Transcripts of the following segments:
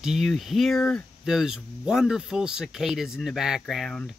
Do you hear those wonderful cicadas in the background?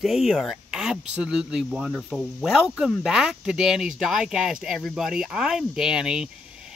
They are absolutely wonderful. Welcome back to Danny's Diecast, everybody. I'm Danny,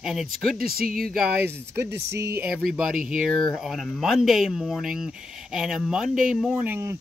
and it's good to see you guys. It's good to see everybody here on a Monday morning. And a Monday morning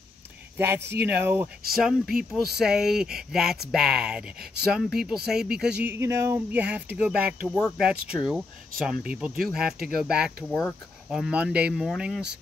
that's you know some people say that's bad some people say because you you know you have to go back to work that's true some people do have to go back to work on Monday mornings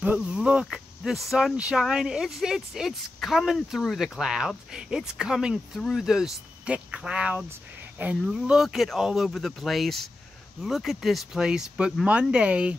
but look the sunshine it's it's it's coming through the clouds it's coming through those thick clouds and look at all over the place look at this place but Monday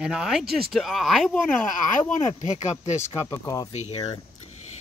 and I just, I want to, I want to pick up this cup of coffee here.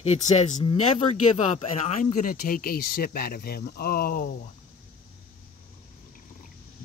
It says never give up, and I'm going to take a sip out of him. Oh.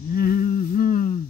Mm-hmm.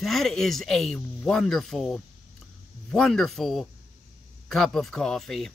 That is a wonderful, wonderful cup of coffee.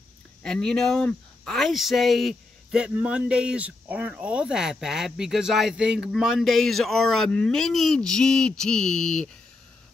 And you know, I say that Mondays aren't all that bad because I think Mondays are a mini GT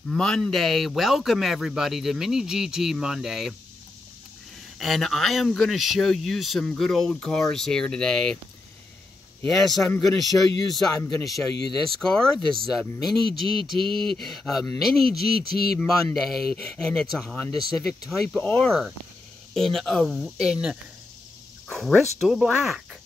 Monday. Welcome everybody to Mini GT Monday. And I am going to show you some good old cars here today. Yes, I'm going to show you, I'm going to show you this car. This is a Mini GT, a Mini GT Monday, and it's a Honda Civic Type R in a, in crystal black.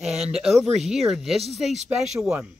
And over here, this is a special one.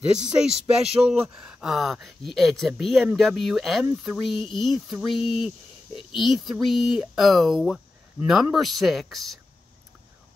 This is a special, uh, it's a BMW M3 E3 E30 number 6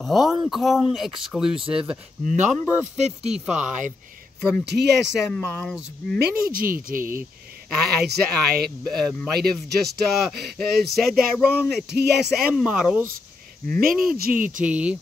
Hong Kong exclusive number 55 from TSM Models Mini GT. I, I, I uh, might have just uh, uh, said that wrong. TSM Models Mini GT.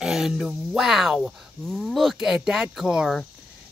And wow, look at that car.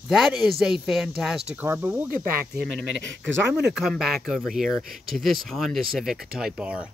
That is a fantastic car, but we'll get back to him in a minute because I'm going to come back over here to this Honda Civic Type R.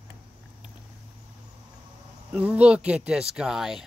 Look at this guy.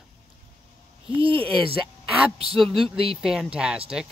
He is absolutely fantastic.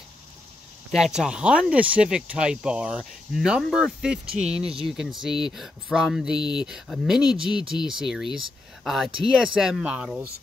That's a Honda Civic Type R, number 15, as you can see from the Mini GT series, uh, TSM models.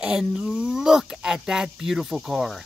And look at that beautiful car.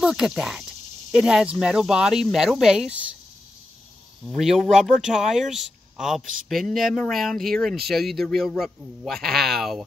Look at that. It has metal body, metal base, real rubber tires. I'll spin them around here and show you the real rubber. Wow.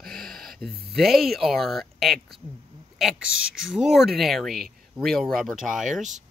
They are ex extraordinary real rubber tires.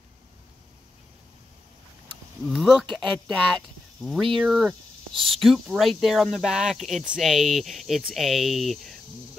Look at that rear scoop right there on the back. It's a, it's a,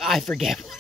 I forget.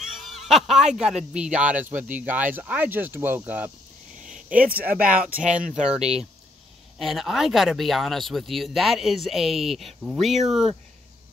I gotta be honest with you guys. I just woke up. It's about 1030. And I gotta be honest with you. That is a rear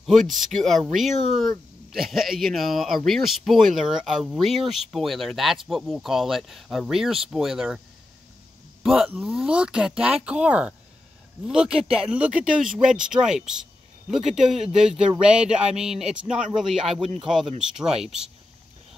hood a rear you know, a rear spoiler, a rear spoiler. That's what we'll call it, a rear spoiler. But look at that car. Look at that. Look at those red stripes. Look at those, the, the red, I mean, it's not really, I wouldn't call them stripes.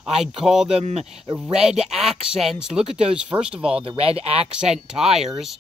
I'd call them red accents. Look at those, first of all, the red accent tires.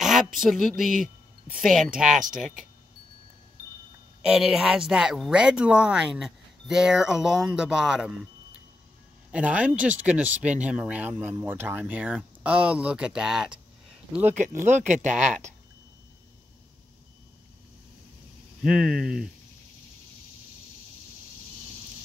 Absolutely fantastic and it has that red line there along the bottom. And I'm just going to spin him around one more time here. Oh, look at that. Look at look at that. Hmm.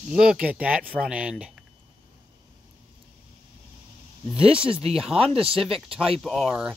Look at that front end. This is the Honda Civic Type R,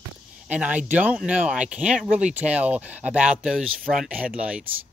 and I don't know, I can't really tell about those front headlights.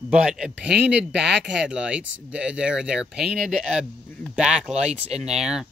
But painted back headlights, they're, they're painted uh, backlights in there.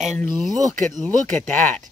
And look at, look at that.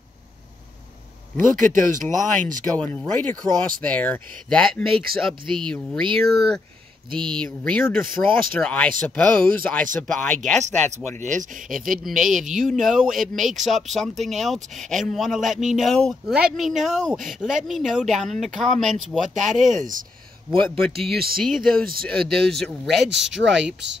Look at those lines going right across there. That makes up the rear, the rear defroster, I suppose. I supp- I guess that's what it is. If it may, if you know it makes up something else and want to let me know, let me know. Let me know down in the comments what that is. What? But do you see those uh, those red stripes?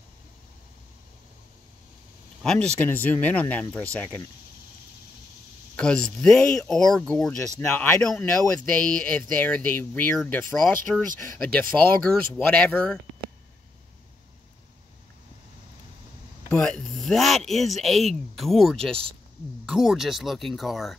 I'm just gonna zoom in on them for a second because they are gorgeous. Now I don't know if they if they're the rear defrosters, uh, defoggers, whatever. But that is a gorgeous, gorgeous looking car.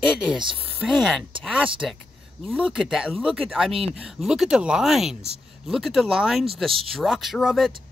It is fantastic. Look at that. Look at I mean, look at the lines. Look at the lines, the structure of it.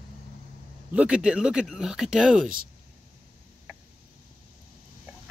Look at the look at look at those.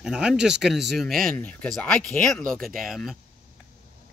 And I'm just going to zoom in because I can't look at them.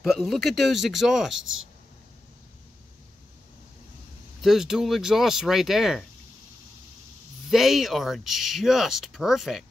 But look at those exhausts. Those dual exhausts right there. They are just perfect.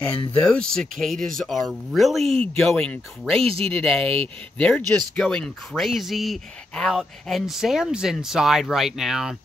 And those cicadas are really going crazy today. They're just going crazy out. And Sam's inside right now.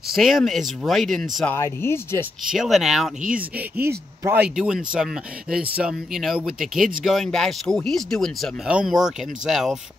Sam is right inside. He's just chilling out. He's he's probably doing some uh, some you know with the kids going back to school. He's doing some homework himself.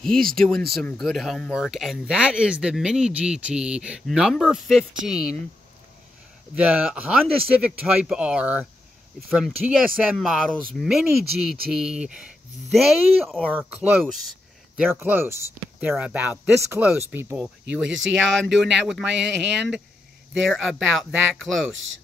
He's doing some good homework, and that is the Mini GT number 15 the Honda Civic Type R from TSM models, Mini GT, they are close. They're close. They're about this close, people. You see how I'm doing that with my hand? They're about that close.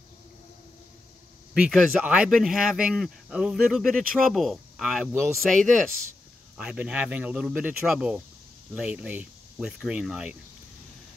Because I've been having a little bit of trouble. I will say this. I've been having a little bit of trouble lately with Greenlight.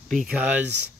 Because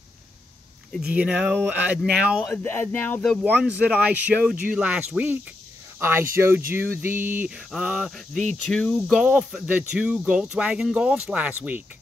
you know, uh, now uh, now the ones that I showed you last week, I showed you the uh, the two golf the two Volkswagen Golfs last week.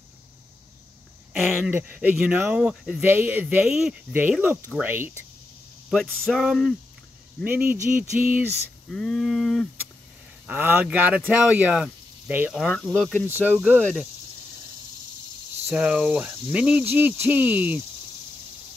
And you know, they they they looked great, but some mini GTs, mm, I gotta tell you, they aren't looking so good. So, Mini GT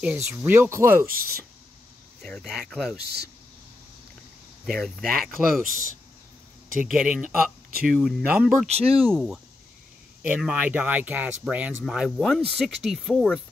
is real close. They're that close. They're that close to getting up to number two in my diecast brands. My 164th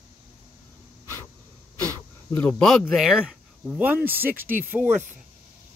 little bug there. 164th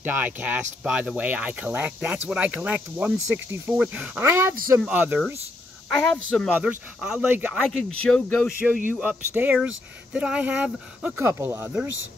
diecast, by the way, I collect. That's what I collect, 164th. I have some others I have some others. Uh, like I could show go show you upstairs that I have a couple others.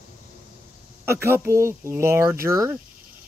A couple larger.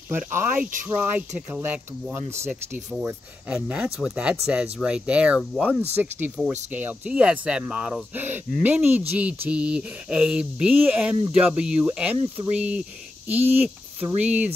But I try to collect 164th, and that's what that says right there. 164 scale TSM models, Mini GT, a BMW M3 E30,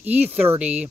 E30,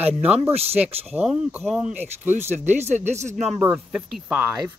a number six Hong Kong exclusive. This is, this is number 55.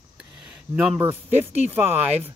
Number 55.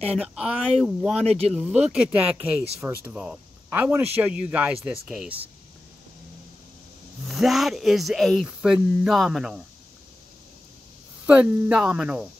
And I wanted to look at that case, first of all. I want to show you guys this case. That is a phenomenal, phenomenal,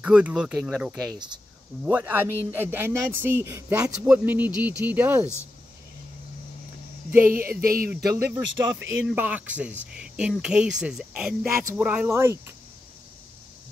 good looking little case. What, I mean, and, and that's, see, that's what Mini GT does. They they deliver stuff in boxes, in cases, and that's what I like.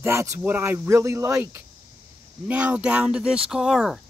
That's what I really like. Now down to this car.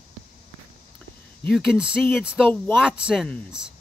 You can see it's the Watsons.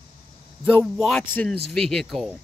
The Watsons vehicle.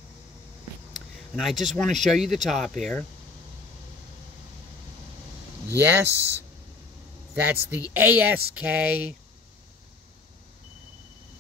And I just want to show you the top here. Yes, that's the ASK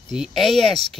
the ASK,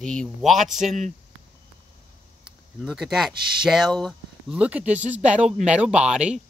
the Watson, and look at that, shell. Look at this, is metal, metal body.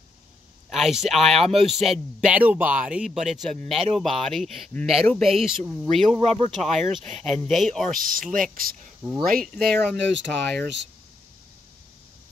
I, I almost said metal body, but it's a metal body, metal base, real rubber tires, and they are slicks right there on those tires.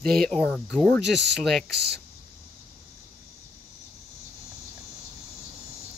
They are gorgeous slicks.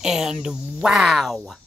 And wow!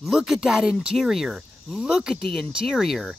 Look at that interior. Look at the interior.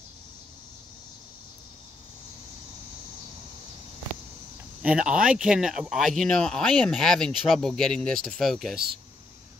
And I can, I, you know, I am having trouble getting this to focus.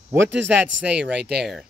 What does that say right there?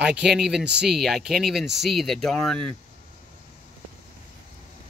I can't even see. I can't even see the darn...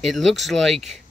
It looks like...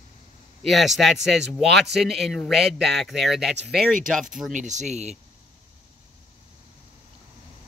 Yes, that says Watson in red back there. That's very tough for me to see.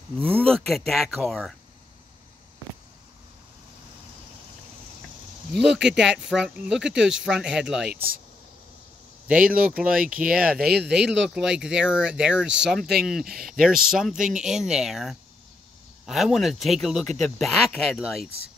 Look at that car. Look at that front, look at those front headlights. They look like, yeah, they, they look like there, there's something, there's something in there. I want to take a look at the back headlights.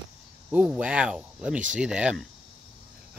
Oh, wow. Let me see them.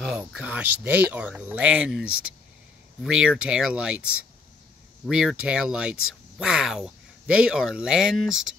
Oh, gosh, they are lensed rear tail lights. Rear tail lights. Wow. They are lensed.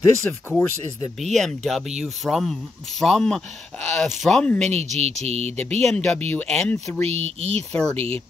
This, of course, is the BMW from from uh, from Mini GT, the BMW M3 E30.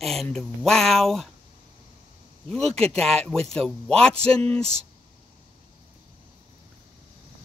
And wow, look at that with the Watsons.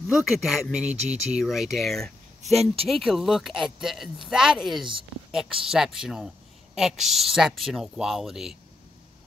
Look at that Mini GT right there. Then take a look at the. That is exceptional exceptional quality.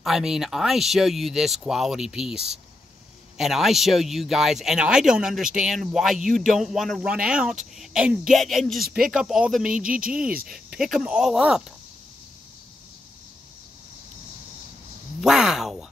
I mean, I show you this quality piece and I show you guys, and I don't understand why you don't want to run out and get and just pick up all the mini GTs. Pick them all up. Wow.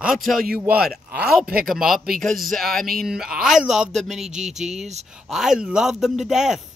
I'll tell you what, I'll pick them up because, I mean, I love the mini GTs. I love them to death.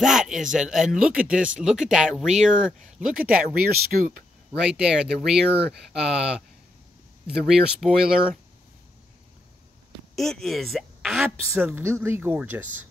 That is a, and look at this, look at that rear, look at that rear scoop right there. The rear, uh, the rear spoiler. It is absolutely gorgeous.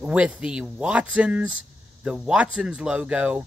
With the Watsons, the Watsons logo.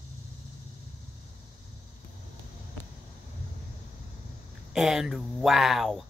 And wow.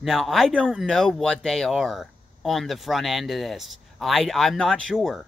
Now, I don't know what they are on the front end of this. I, I'm not sure.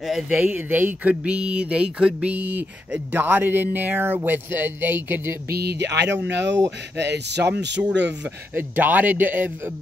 Uh, they they could be they could be dotted in there with uh, they could be I don't know uh, some sort of dotted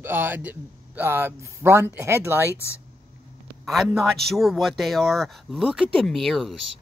uh, uh, front headlights. I'm not sure what they are. Look at the mirrors.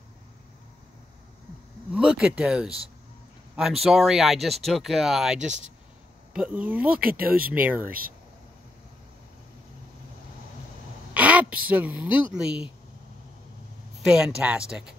Look at those. I'm sorry, I just took I just but look at those mirrors. Absolutely fantastic.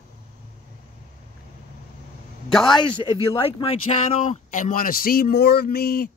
Guys, if you like my channel and want to see more of me,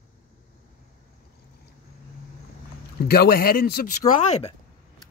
go ahead and subscribe.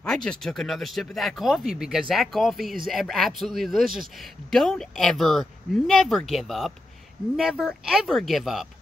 I just took another sip of that coffee because that coffee is absolutely delicious. Don't ever, never give up. Never, ever give up.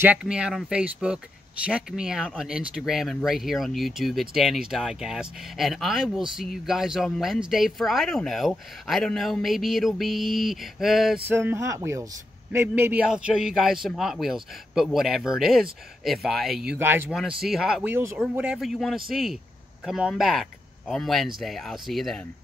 Check me out on Facebook. Check me out on Instagram and right here on YouTube. It's Danny's Diecast. And I will see you guys on Wednesday for, I don't know. I don't know. Maybe it'll be uh, some Hot Wheels. Maybe, maybe I'll show you guys some Hot Wheels. But whatever it is, if I you guys want to see Hot Wheels or whatever you want to see, come on back on Wednesday. I'll see you then.